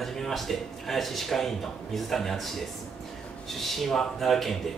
はじめまして林歯科医院の水谷敦です。出身は奈良県で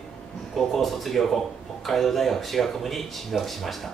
高校卒業後北海道大学歯学部に進学しました。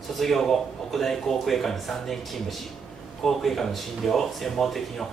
卒業後北大口腔外科に3年勤務し口腔外科の診療を専門的に行い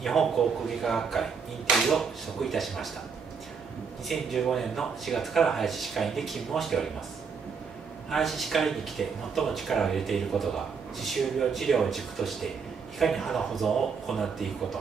日本口腔外科学会認定を取得いたしました。2015年の4月から林歯科医院で勤務をしております。林歯科医院に来て最も力を入れていることが歯周病治療を軸としていかに歯の保存を行っていくこと。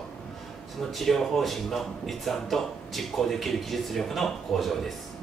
その治療方針の立案と実行できる技術力の向上です。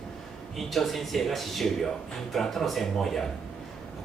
院長先生が歯周病インプラントの専門医である。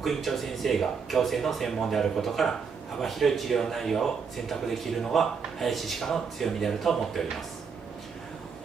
副院長先生が矯正の専門であることから幅広い治療内容を選択できるのが林歯科の強みであると思っております。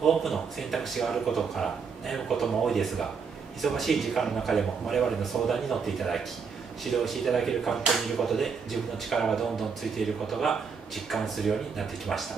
多くの選択肢があることから悩むことも多いですが忙しい時間の中でも我々の相談に乗っていただき指導していただける環境にいることで自分の力がどんどんついていることが実感するようになってきました。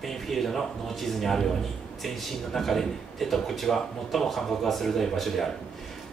ペンフィールドの脳地図にあるように全身の中で手と口は最も感覚が鋭い場所である。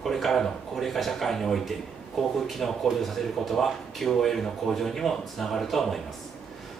これからの高齢化社会において口腔機能を向上させることは QOL の向上にもつながると思います。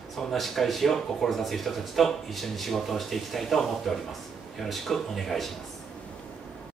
そんな歯科医師を志す人たちと一緒に仕事をしていきたいと思っております。よろしくお願いします。